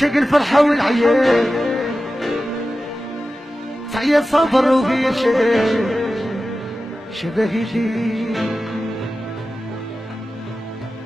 عشق الفرحة والعيال. تعيا صبر وبيشي شبهي لي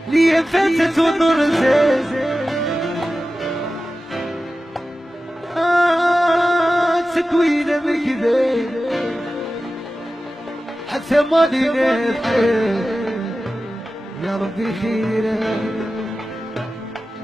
لي فاتت ونور زين آه تكوين مكذب حتى ما يا ربي خيره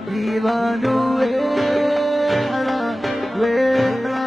إيمان ويحنا ويحنا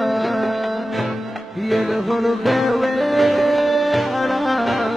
يا الغربة ويحنا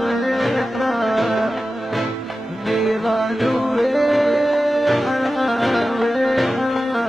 ويحنا إيمان ويحنا ويحنا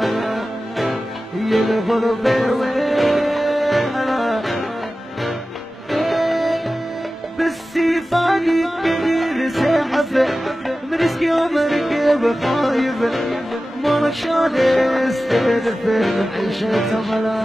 يا الغربة ويحنا بالسيفاني كبير سحب مرسكي ومركب خايب ما شان يستلف العيشة ملا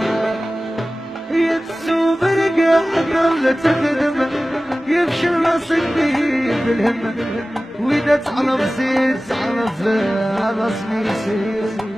يتسو برقع قبل تخدم يفشل راسك به بالهم واذا تعرف زيد تعرف على يصير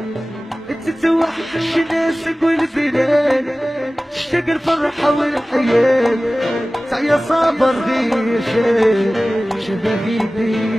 تتوحش ناسك والبلاد تشتاق الفرحة والحياة تعيا صابر غير شبهي بيه